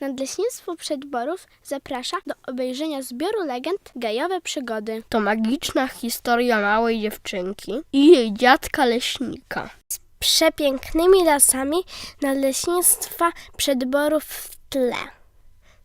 Nadleśnictwo Przedborów zaprasza do obejrzenia zbioru legend Gajowe Przygody. To magiczna historia małej dziewczynki i jej dziadka leśnika. Przepięknymi lasami Nadleśnictwa Przedborów w tle.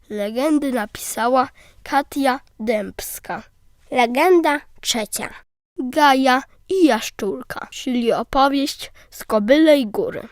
Legendy napisała Katia Dębska. Legenda trzecia. Gaja i Jaszczurka, czyli opowieść z Kobylej Góry.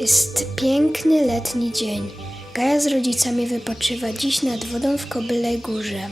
Jest piękny letni dzień. Gaja z rodzicami wypoczywa dziś nad wodą w Kobylej Górze.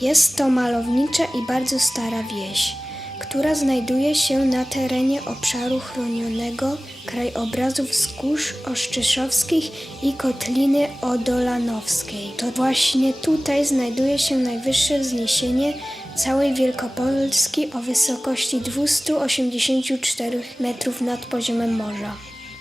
Jest to malownicza i bardzo stara wieś, która znajduje się na terenie obszaru chronionego krajobrazów Wzgórz Oszczyszowskich i Kotliny Odolanowskiej. To właśnie tutaj znajduje się najwyższe wzniesienie całej Wielkopolski o wysokości 284 metrów nad poziomem morza.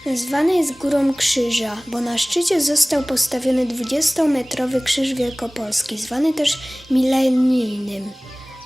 Nazwany jest Górą Krzyża, bo na szczycie został postawiony 20-metrowy Krzyż Wielkopolski, zwany też milenijnym.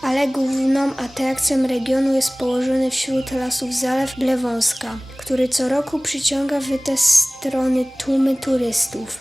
Ale główną atrakcją regionu jest położony wśród lasów Zalew Blewąska, który co roku przyciąga w te strony tłumy turystów.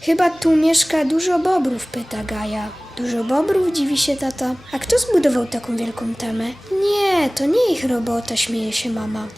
Chyba tu mieszka dużo bobrów, pyta Gaja. Dużo bobrów, dziwi się tata. A kto zbudował taką wielką tamę? Nie, to nie ich robota, śmieje się mama.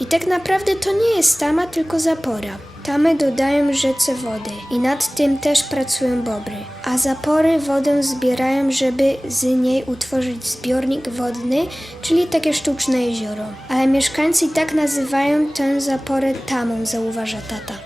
I tak naprawdę to nie jest tama, tylko zapora. Tamy dodają rzece wody i nad tym też pracują bobry. A zapory wodę zbierają, żeby z niej utworzyć zbiornik wodny, czyli takie sztuczne jezioro. Ale mieszkańcy tak nazywają tę zaporę tamą, zauważa tata.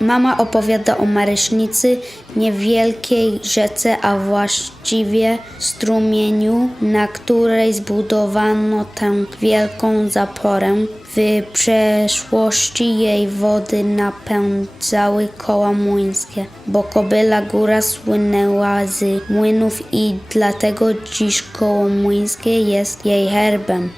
Mama opowiada o Marysznicy, niewielkiej rzece, a właściwie strumieniu, na której zbudowano tę wielką zaporę. W przeszłości jej wody napędzały koła młyńskie, bo Kobyla Góra słynęła z młynów i dlatego dziś koło młyńskie jest jej herbem.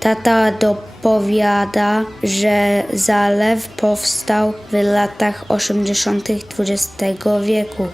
Tata dopowiada, że zalew powstał w latach 80. XX wieku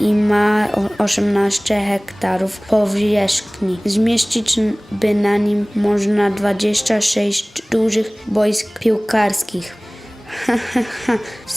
i ma o- 18 hektarów powierzchni. Zmieścić by na nim można 26 dużych boisk piłkarskich.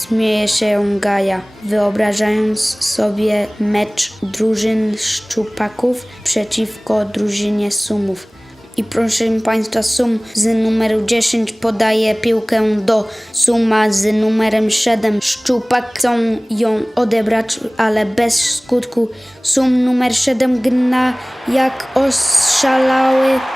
Śmieje się Gaja, wyobrażając sobie mecz drużyn szczupaków przeciwko drużynie sumów. I proszę Państwa, Sum z numeru 10 podaje piłkę do Suma z numerem 7. Szczupak chcą ją odebrać, ale bez skutku. Sum numer 7 gna jak oszalały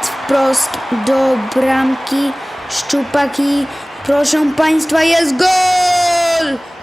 wprost do bramki. Szczupak i proszę Państwa, jest gol!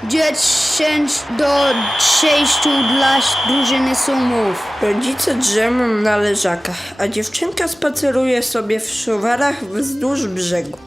10 do 6 dla drużyny Sumów. Rodzice drzemią na leżakach, a dziewczynka spaceruje sobie w szuwarach wzdłuż brzegu.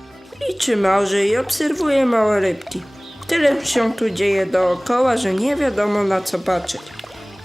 Liczy małże i obserwuje małe rybki. Tyle się tu dzieje dookoła, że nie wiadomo na co patrzeć.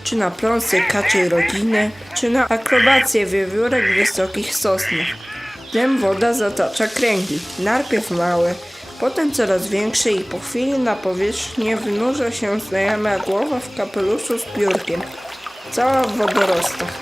Czy na pląsy kaczej rodziny, czy na akrobację wiewiórek wysokich sosnach. Tym woda zatacza kręgi, najpierw małe, potem coraz większe i po chwili na powierzchnię wynurza się znajoma głowa w kapeluszu z piórkiem. Cała w wodorostach.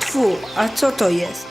Tfu, a co to jest?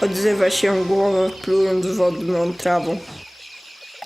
Odzywa się głowa, plując wodną trawą.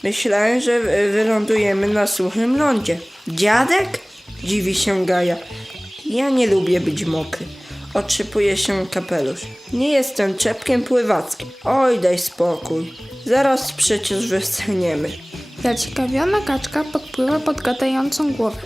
Myślałem, że wy- wylądujemy na suchym lądzie. Dziadek? Dziwi się Gaja. Ja nie lubię być mokry. Otrzypuje się kapelusz. Nie jestem czepkiem pływackim. Oj, daj spokój. Zaraz przecież wystaniemy. Zaciekawiona kaczka podpływa pod gadającą głowę.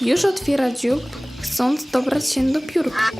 Już otwiera dziób, chcąc dobrać się do piórka.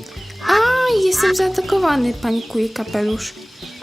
A, jestem zaatakowany, panikuje kapelusz.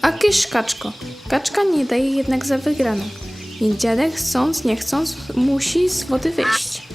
A kysz, kaczko. Kaczka nie daje jednak za wygraną. Więc dziadek, chcąc, nie chcąc, musi z wody wyjść.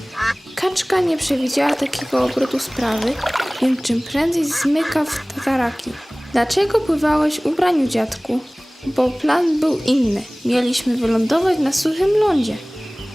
Kaczka nie przewidziała takiego obrotu sprawy, więc czym prędzej zmyka w tataraki. Dlaczego pływałeś w ubraniu, dziadku? Bo plan był inny. Mieliśmy wylądować na suchym lądzie.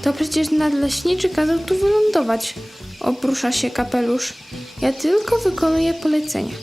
To przecież nadleśniczy kazał tu wylądować. Obrusza się kapelusz. Ja tylko wykonuję polecenia.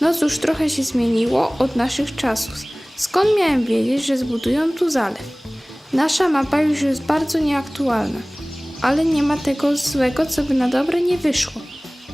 No cóż, trochę się zmieniło od naszych czasów. Skąd miałem wiedzieć, że zbudują tu zalew? Nasza mapa już jest bardzo nieaktualna, ale nie ma tego złego, co by na dobre nie wyszło.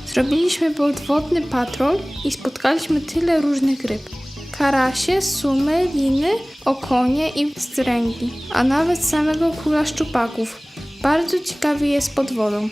Zrobiliśmy podwodny patrol i spotkaliśmy tyle różnych ryb. Karasie, sumy, liny, okonie i stręgi, a nawet samego króla szczupaków. Bardzo ciekawie jest pod wodą.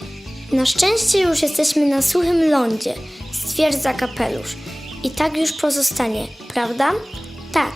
Na szczęście już jesteśmy na suchym lądzie, stwierdza kapelusz. I tak już pozostanie, prawda? Tak,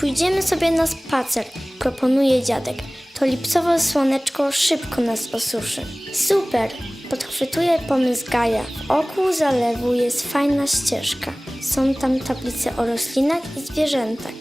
pójdziemy sobie na spacer, proponuje dziadek. To lipcowe słoneczko szybko nas osuszy. Super, podchwytuje pomysł Gaja. W oku zalewu jest fajna ścieżka. Są tam tablice o roślinach i zwierzętach.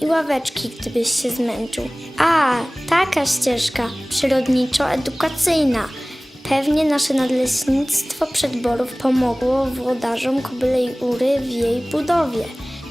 I ławeczki, gdybyś się zmęczył. A, taka ścieżka, przyrodniczo-edukacyjna. Pewnie nasze nadleśnictwo przedborów pomogło włodarzom Kobylej Ury w jej budowie.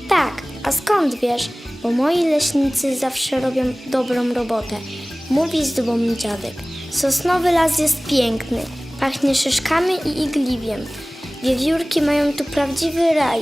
Tak, a skąd wiesz? Bo moi leśnicy zawsze robią dobrą robotę. Mówi z dumą dziadek. Sosnowy las jest piękny. Pachnie szyszkami i igliwiem. Wiewiórki mają tu prawdziwy raj.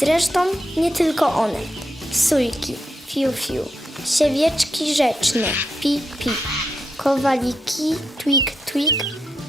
Zresztą nie tylko one. Sujki, fiu fiu, siewieczki rzeczne, pi pi, kowaliki, twik twik,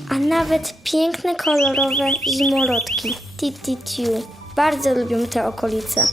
a nawet piękne kolorowe zimorodki, ti ti tiu. Bardzo lubią te okolice.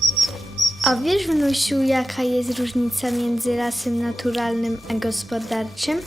A wiesz, wnusiu, jaka jest różnica między lasem naturalnym a gospodarczym?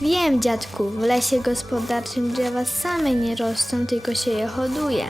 Wiem, dziadku, w lesie gospodarczym drzewa same nie rosną, tylko się je hoduje.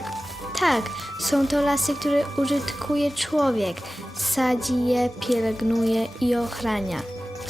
Tak, są to lasy, które użytkuje człowiek, sadzi je, pielęgnuje i ochrania.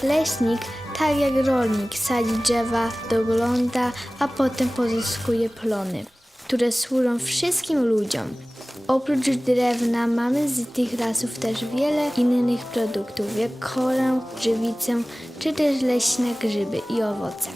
Leśnik, tak jak rolnik, sadzi drzewa, dogląda, a potem pozyskuje plony, które służą wszystkim ludziom. Oprócz drewna mamy z tych lasów też wiele innych produktów, jak korę, żywicę, czy też leśne grzyby i owoce.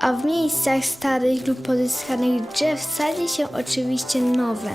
A w miejscach starych lub pozyskanych drzew sadzi się oczywiście nowe,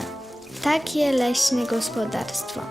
takie leśne gospodarstwo.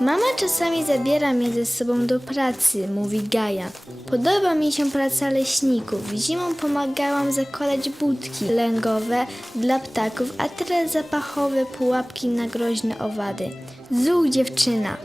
Mama czasami zabiera mnie ze sobą do pracy, mówi Gaja. Podoba mi się praca leśników. Zimą pomagałam zakładać budki lęgowe dla ptaków, a teraz zapachowe pułapki na groźne owady. Zuł dziewczyna.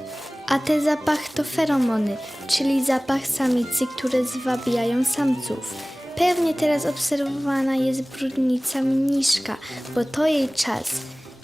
A te zapach to feromony, czyli zapach samicy, które zwabiają samców. Pewnie teraz obserwowana jest brudnica mniszka, bo to jej czas.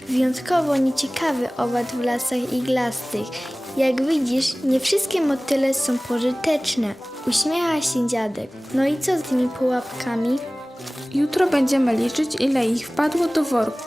Wyjątkowo nieciekawy owad w lasach iglastych. Jak widzisz, nie wszystkie motyle są pożyteczne. Uśmiecha się dziadek. No i co z tymi pułapkami? Jutro będziemy liczyć, ile ich wpadło do worku.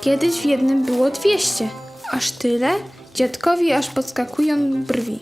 Kiedyś w jednym było 200. Aż tyle? Dziadkowi aż podskakują brwi.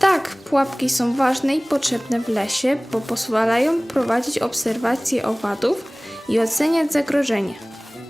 Tak, pułapki są ważne i potrzebne w lesie, bo pozwalają prowadzić obserwacje owadów i oceniać zagrożenie.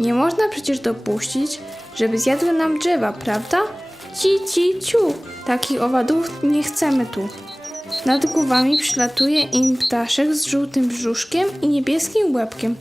Nie można przecież dopuścić, żeby zjadły nam drzewa, prawda? Ci, ci, ciu! Takich owadów nie chcemy tu. Nad głowami przylatuje im ptaszek z żółtym brzuszkiem i niebieskim łebkiem,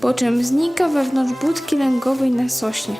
po czym znika wewnątrz budki lęgowej na sośnie.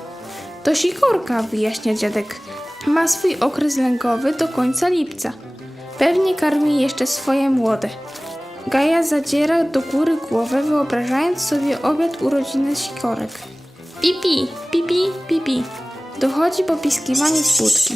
To sikorka, wyjaśnia dziadek. Ma swój okres lęgowy do końca lipca. Pewnie karmi jeszcze swoje młode. Gaja zadziera do góry głowę, wyobrażając sobie obiad urodziny sikorek. Pipi, pipi, pipi. Dochodzi popiskiwanie z budki.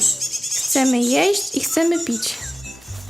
Chcemy jeść i chcemy pić.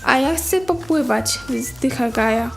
A ja chcę popływać, wzdycha Gaja.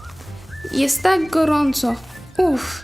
Jest tak gorąco. Uff.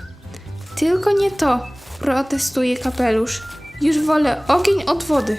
Tylko nie to, protestuje kapelusz. Już wolę ogień od wody.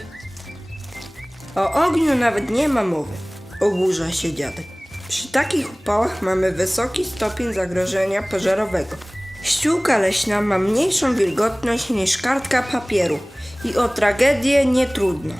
O ogniu nawet nie ma mowy. Oburza się dziadek. Przy takich upałach mamy wysoki stopień zagrożenia pożarowego. Ściółka leśna ma mniejszą wilgotność niż kartka papieru i o tragedię nie trudno.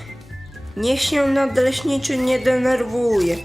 Niech się nadleśniczy nie denerwuje.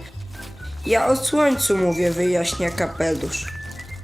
Ja o słońcu mówię, wyjaśnia kapelusz.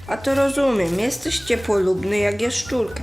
A to rozumiem, jesteś ciepłolubny jak jaszczurka.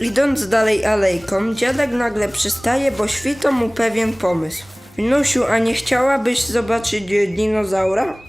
Idąc dalej alejką, dziadek nagle przystaje, bo świta mu pewien pomysł. Wnusiu, a nie chciałabyś zobaczyć dinozaura?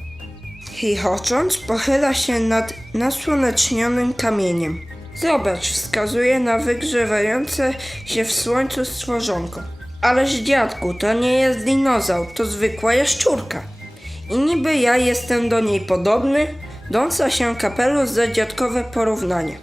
Chichocząc, pochyla się nad nasłonecznionym kamieniem. Zobacz, wskazuje na wygrzewające się w słońcu stworzonko. Ależ dziadku, to nie jest dinozaur, to zwykła jaszczurka. I niby ja jestem do niej podobny? Dąsa się kapelusz za dziadkowe porównanie.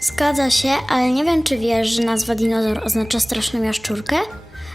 Zgadza się, ale nie wiem, czy wiesz, że nazwa dinozaur oznacza straszną jaszczurkę?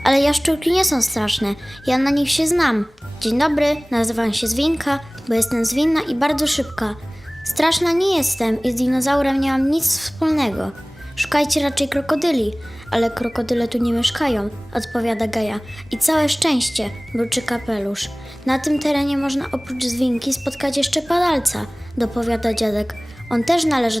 Ale jaszczurki nie są straszne, ja na nich się znam. Dzień dobry, nazywam się Zwinka, bo jestem zwinna i bardzo szybka. Straszna nie jestem i z dinozaurem nie mam nic wspólnego. Szukajcie raczej krokodyli, ale krokodyle tu nie mieszkają, odpowiada Gaja. I całe szczęście, mruczy kapelusz. Na tym terenie można oprócz zwinki spotkać jeszcze padalca, dopowiada dziadek. On też należy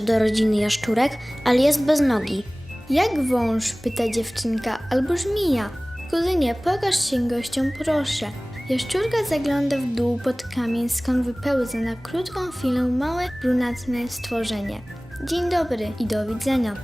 do rodziny jaszczurek, ale jest bez nogi. Jak wąż? pyta dziewczynka, albo żmija. Kuzynie, pokaż się gościom, proszę. Jaszczurka zagląda w dół pod kamień, skąd wypełza na krótką chwilę małe, brunatne stworzenie. Dzień dobry i do widzenia.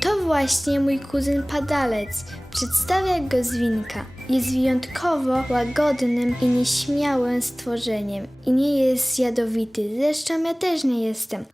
To właśnie mój kuzyn Padalec. Przedstawia go zwinka. Jest wyjątkowo łagodnym i nieśmiałym stworzeniem i nie jest jadowity. Zresztą ja też nie jestem.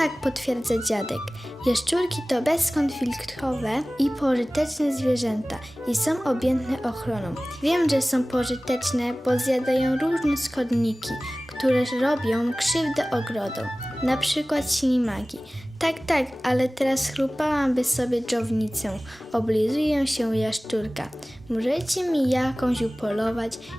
Tak potwierdza dziadek. Jaszczurki to bezkonfliktowe i pożyteczne zwierzęta i są objęte ochroną. Wiem, że są pożyteczne, bo zjadają różne składniki, które robią krzywdę ogrodom, na przykład ślimaki. Tak, tak, ale teraz chrupałam sobie dżownicę. Oblizuje się jaszczurka. Możecie mi jakąś upolować?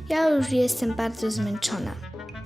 Ja już jestem bardzo zmęczona.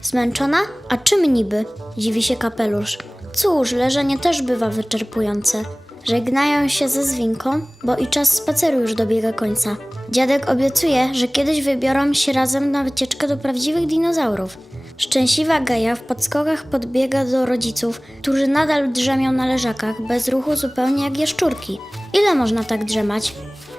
Zmęczona? A czym niby? Dziwi się kapelusz. Cóż, leżenie też bywa wyczerpujące. Żegnają się ze zwinką, bo i czas spaceru już dobiega końca. Dziadek obiecuje, że kiedyś wybiorą się razem na wycieczkę do prawdziwych dinozaurów. Szczęśliwa Gaja w podskokach podbiega do rodziców, którzy nadal drzemią na leżakach, bez ruchu zupełnie jak jaszczurki. Ile można tak drzemać?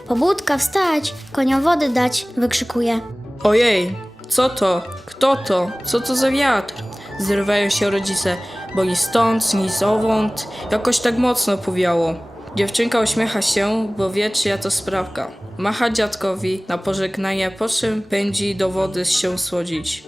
Pobudka, wstać, koniom wody dać, wykrzykuje. Ojej, co to? Kto to? Co to za wiatr? Zrywają się rodzice, bo ni stąd, ni zowąd jakoś tak mocno powiało. Dziewczynka uśmiecha się, bo wie czyja to sprawka. Macha dziadkowi na pożegnanie, po czym pędzi do wody się słodzić.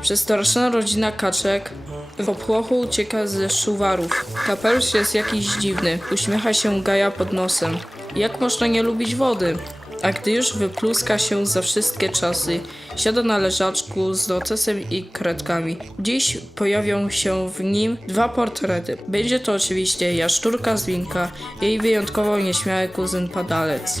Przestraszona rodzina kaczek w obłochu ucieka ze szuwarów. Kapelusz jest jakiś dziwny, uśmiecha się Gaja pod nosem. Jak można nie lubić wody? A gdy już wypluska się za wszystkie czasy, siada na leżaczku z notesem i kredkami. Dziś pojawią się w nim dwa portrety. Będzie to oczywiście jaszczurka Zwinka i jej wyjątkowo nieśmiały kuzyn Padalec.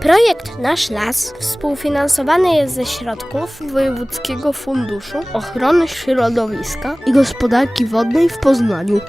Projekt Nasz Las współfinansowany jest ze środków Wojewódzkiego Funduszu Ochrony Środowiska i Gospodarki Wodnej w Poznaniu.